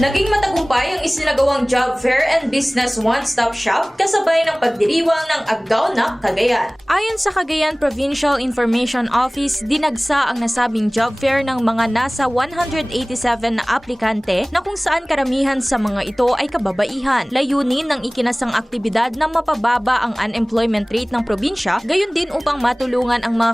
Naging matagumpay ang isinagawang job fair and business one-stop shop kasabay ng pagdiriwang ng Agdao na Cagayan. Ayon sa Cagayan Provincial Information Office, dinagsa ang nasabing job fair ng mga nasa 187 na aplikante na kung saan karamihan sa mga ito ay kababaihan. Layunin ng ikinasang aktibidad na mapababa ang unemployment rate ng probinsya, gayon din upang matulungan ang mga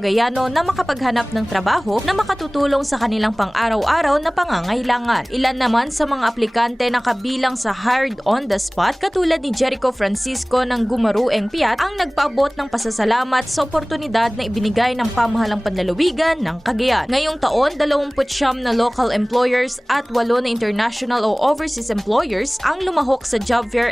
Cagayano na makapaghanap ng trabaho na makatutulong sa kanilang pang-araw-araw na pangangailangan. Ilan naman sa mga aplikante na kabilang sa hired on the spot katulad ni Jericho Francisco ng Gumarueng Piat ang nagpaabot ng pasasalamat sa oportunidad na ibinigay ng pamahalang panlalawigan ng Cagayan. Ngayong taon, 29 na local employers at 8 na international o overseas employers ang lumahok sa job fair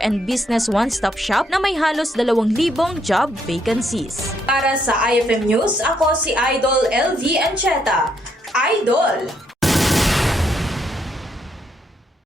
and business one-stop shop na may halos 2,000 job vacancies. Para sa IFM News, ako si Idol LV Ancheta. Idol!